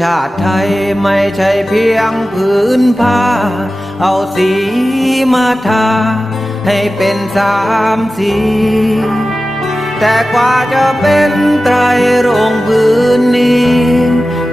ชาติไทยไม่ใช่เพียงผืนผ้า เอาสีมาทา ให้เป็นสามสี แต่กว่าจะเป็นไตรรงค์พื้นนี้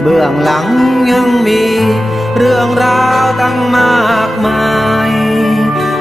เบื้องหลังยังมี เรื่องราวตั้งมากมาย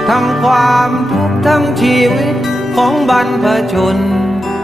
ทั้งความทุกข์ทั้งชีวิตของบรรพชน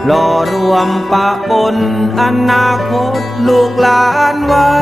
หล่อรวมปะปนอนาคตลูกหลานไว้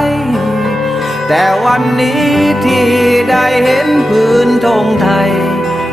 แต่วันนี้ที่ได้เห็นพื้นธงไทย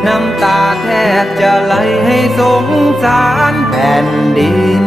น้ำตาแทบจะไหลให้สงสารแผ่นดิน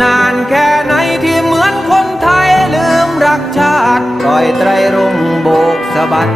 นานแค่ไหนที่เหมือนคนไทยลืมรักชาติปล่อยไตรรงโบกสะบัด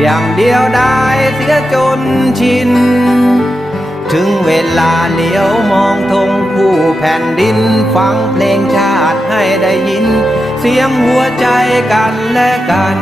อย่างเดียวได้เสียจนชิน ถึงเวลาเหลียวมองธงคู่แผ่นดิน ฟังเพลงชาติให้ได้ยิน เสียงหัวใจกันและกัน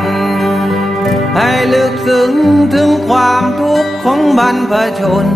ให้ลึกซึ้งถึงความทุกข์ของบรรพชน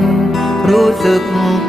รู้สึก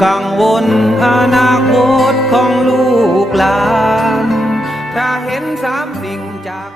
กังวลอนาคตของลูกหลาน ถ้าเห็นสามดิงจาก